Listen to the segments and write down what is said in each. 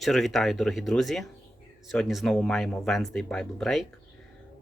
Щиро вітаю, дорогі друзі. Сьогодні знову маємо Wednesday Bible Break.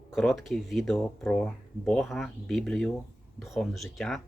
Коротке відео про Бога, Біблію, духовне життя.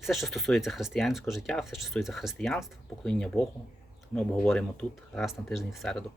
Все, що стосується християнського життя, все, що стосується християнства, поклоніння Богу, ми обговоримо тут раз на тиждень в середу.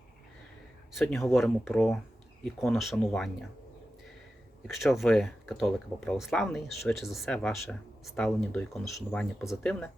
Сьогодні говоримо про іконошанування. Якщо ви католик або православний, швидше за все, ваше ставлення до іконошанування позитивне,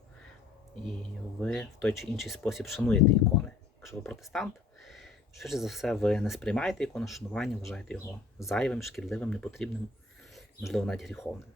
і ви в той чи інший спосіб шануєте ікони. Якщо ви протестант, швидше за все, ви не сприймаєте іконошанування, вважаєте його зайвим, шкідливим, непотрібним, можливо, навіть гріховним.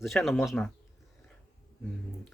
Звичайно, можна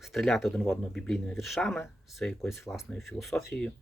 стріляти один в одного біблійними віршами, з якоюсь власною філософією,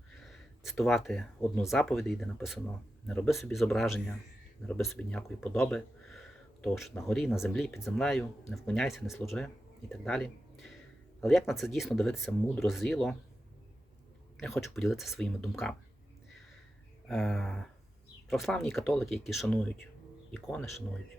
цитувати одну з заповідей, де написано: не роби собі зображення, не роби собі ніякої подоби, того, що на горі, на землі, під землею, не вклоняйся, не служи і так далі. Але як на це дійсно дивитися мудро, зріло, я хочу поділитися своїми думками. Е, Православні католики, які шанують ікони, шанують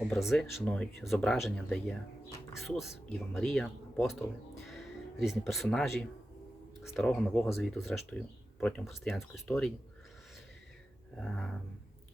образи, шанують зображення, де є Ісус, Діва Марія, апостоли, різні персонажі Старого Нового Завіту, зрештою, протягом християнської історії. Е,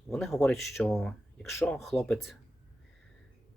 Вони говорять, що якщо хлопець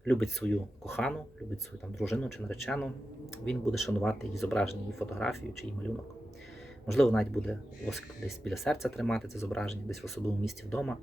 любить свою кохану, любить свою там дружину чи наречену, він буде шанувати її зображення, її фотографію чи її малюнок. Можливо, навіть буде ось десь біля серця тримати це зображення, десь в особливому місці вдома,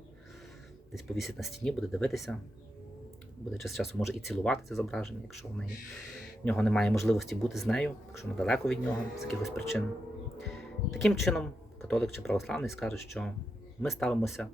десь повісить на стіні, буде дивитися, буде час часу може і цілувати це зображення, якщо в неї в нього немає можливості бути з нею, якщо вона далеко від нього з якихось причин. Таким чином, католик чи православний скаже, що ми ставимося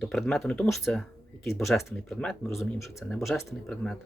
до предмету не тому, що це якийсь божественний предмет, ми розуміємо, що це не божественний предмет,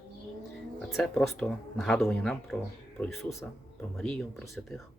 а це просто нагадування нам про, про Ісуса, про Марію, про святих.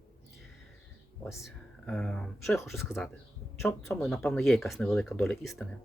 Ось. Е, що я хочу сказати? В цьому, напевно, є якась невелика доля істини.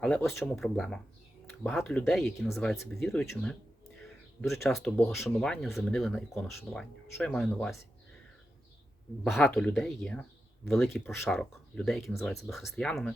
Але ось чому проблема. Багато людей, які називають себе віруючими, дуже часто богошанування замінили на іконошанування. Що я маю на увазі? Багато людей є, великий прошарок людей, які називають себе християнами,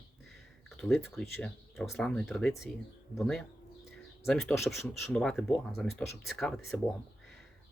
католицької чи православної традиції, вони замість того, щоб шанувати Бога, замість того, щоб цікавитися Богом,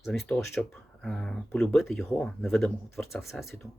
замість того, щоб полюбити Його, невидимого Творця Всесвіту,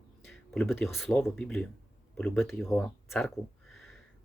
полюбити Його Слово, Біблію, полюбити Його церкву,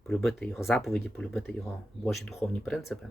полюбити Його заповіді, полюбити Його Божі духовні принципи,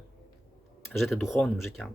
жити духовним життям.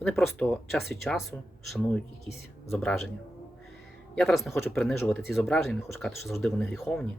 Вони просто час від часу шанують якісь зображення. Я зараз не хочу принижувати ці зображення, не хочу сказати, що завжди вони гріховні.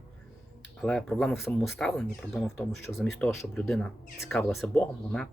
Але проблема в самому ставленні, проблема в тому, що замість того, щоб людина цікавилася Богом, вона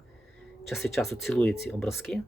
час від часу цілує ці образки,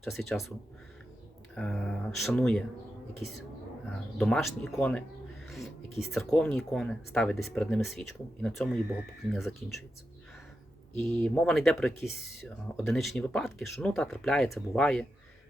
час від часу е- шанує якісь е домашні ікони, якісь церковні ікони, ставить десь перед ними свічку, і на цьому її богопоклоніння закінчується. І мова не йде про якісь е одиничні випадки, що ну та трапляється, буває.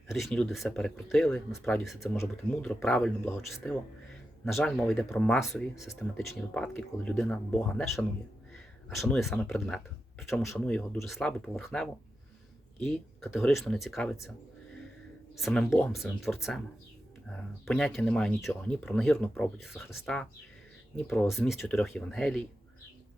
Грішні люди все перекрутили, насправді все це може бути мудро, правильно, благочестиво. На жаль, мова йде про масові систематичні випадки, коли людина Бога не шанує, а шанує саме предмет. Причому шанує його дуже слабо, поверхнево і категорично не цікавиться самим Богом, самим Творцем. Е, Поняття немає нічого ні про нагірну проповідь Христа, ні про зміст чотирьох Євангелій,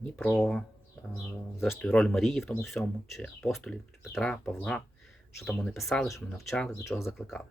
ні про, е, зрештою, роль Марії в тому всьому, чи апостолів, чи Петра, Павла, що там вони писали, що вони навчали, до чого закликали.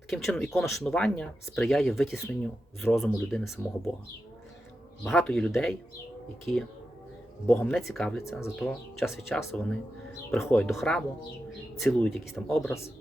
Таким чином, іконошанування сприяє витісненню з розуму людини самого Бога. Багато є людей, які Богом не цікавляться, зато час від часу вони приходять до храму, цілують якийсь там образ,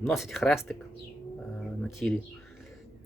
носять хрестик е, на тілі,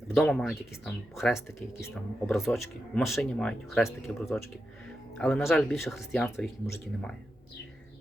вдома мають якісь там хрестики, якісь там образочки, в машині мають хрестики, образочки. Але, на жаль, більше християнства в їхньому житті немає.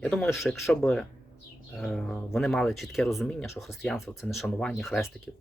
Я думаю, що якщо би Е, вони мали чітке розуміння, що християнство це не шанування хрестиків,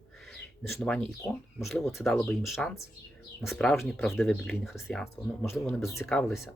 не шанування ікон, можливо, це дало би їм шанс на справжнє правдиве біблійне християнство. Ну, Можливо, вони б зацікавилися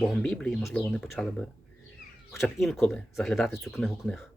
Богом Біблії, можливо, вони почали би хоча б інколи заглядати цю книгу книг,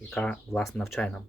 яка, власне, навчає нам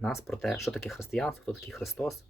нас про те, що таке християнство, хто такий Христос,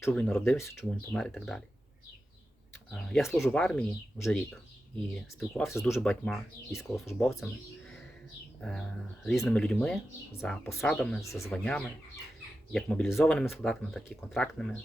чому він народився, чому він помер і так далі. Е, я служу в армії вже рік і спілкувався з дуже багатьма військовослужбовцями. Е, різними людьми за посадами, за званнями, як мобілізованими солдатами, так і контрактними,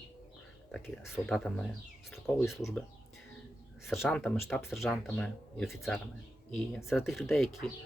так і солдатами строкової служби, сержантами, штаб-сержантами і офіцерами. І серед тих людей, які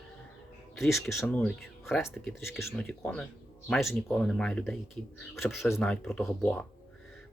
трішки шанують хрестики, трішки шанують ікони, майже ніколи немає людей, які хоча б щось знають про того Бога,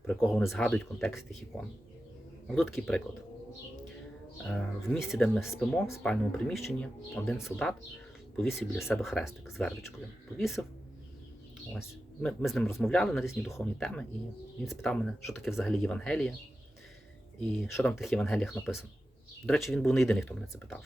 про якого вони згадують в контексті тих ікон. Наведу такий приклад. Е, В місці, де ми спимо, в спальному приміщенні, один солдат повісив біля себе хрестик з вервичкою. Повісив. Ось. Ми, ми з ним розмовляли на різні духовні теми, і він спитав мене, що таке взагалі Євангеліє, і що там в тих Євангеліях написано. До речі, він був не єдиний, хто мене це питав.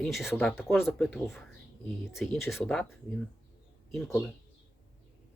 Інший солдат також запитував, і цей інший солдат він інколи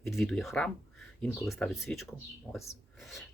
відвідує храм, інколи ставить свічку. Ось.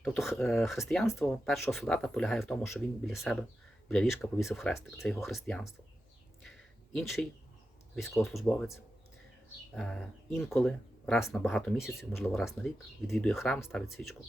Тобто е, християнство першого солдата полягає в тому, що він біля себе, біля ліжка повісив хрестик. Це його християнство. Інший військовослужбовець е, інколи, раз на багато місяців, можливо, раз на рік, відвідує храм, ставить свічку.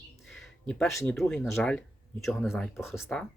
Ні перший, ні другий, на жаль, нічого не знають про Христа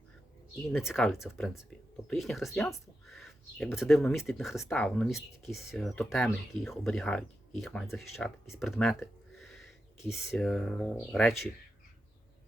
і не цікавляться, в принципі. Тобто їхнє християнство, якби це дивно, містить не Христа, воно містить якісь е, тотеми, які їх оберігають, які їх мають захищати, якісь предмети, якісь е, речі,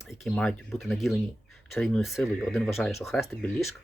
які мають бути наділені чарівною силою. Один вважає, що хрестик біля ліжка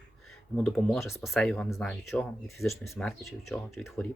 йому допоможе, спасе його, не знаю від чого, від фізичної смерті, чи від чого, чи від хворіб.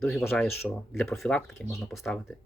Другий вважає, що для профілактики можна поставити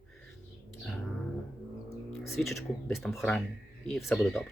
е, свічечку десь там в храмі, і все буде добре.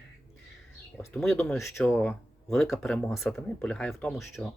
Ось тому я думаю, що велика перемога сатани полягає в тому, що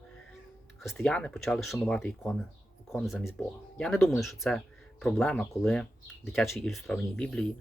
християни почали шанувати ікони, ікони замість Бога. Я не думаю, що це проблема, коли в дитячій ілюстрованій Біблії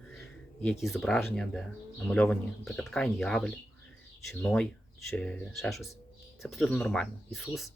є якісь зображення, де намальовані, наприклад, Каїн і Авель, чи Ной, чи ще щось. Це абсолютно нормально. Ісус,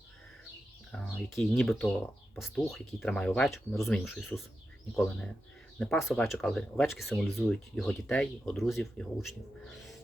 який нібито пастух, який тримає овечок. Ми розуміємо, що Ісус ніколи не, не пас овечок, але овечки символізують його дітей, його друзів, його учнів.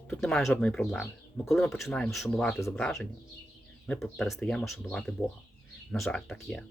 Тут немає жодної проблеми. Ну коли ми починаємо шанувати зображення, ми перестаємо шанувати Бога. На жаль, так є.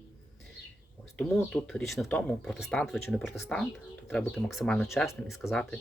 Ось тому тут річ не в тому, протестант ви чи не протестант. Тут треба бути максимально чесним і сказати,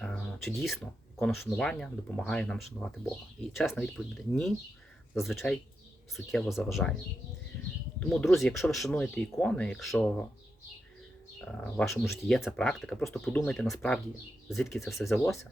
е, чи дійсно іконошанування допомагає нам шанувати Бога. І чесна відповідь ні, зазвичай суттєво заважає. Тому, друзі, якщо ви шануєте ікони, якщо е, в вашому житті є ця практика, просто подумайте насправді, звідки це все взялося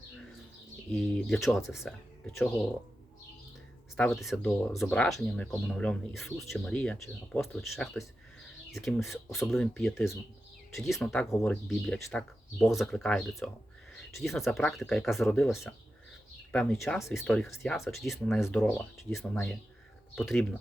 і для чого це все? Для чого ставитися до зображення, на якому намальований Ісус, чи Марія, чи апостол, чи ще хтось з якимось особливим пієтизмом? Чи дійсно так говорить Біблія, чи так Бог закликає до цього? Чи дійсно ця практика, яка зародилася в певний час в історії християнства, чи дійсно вона є здорова, чи дійсно вона є потрібна?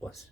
Ось.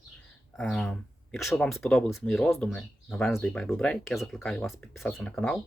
Е, якщо вам сподобались мої роздуми на Wednesday Bible Break, я закликаю вас підписатися на канал.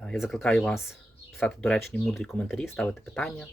Е, Я закликаю вас писати доречні мудрі коментарі, ставити питання.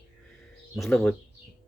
Можливо,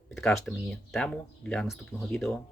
підкажете мені тему для наступного відео.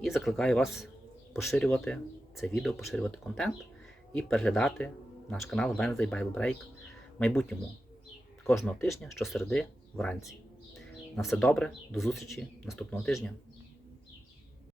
І закликаю вас поширювати це відео, поширювати контент і переглядати наш канал Wednesday Bible Break в майбутньому кожного тижня, щосереди вранці. На все добре, до зустрічі наступного тижня.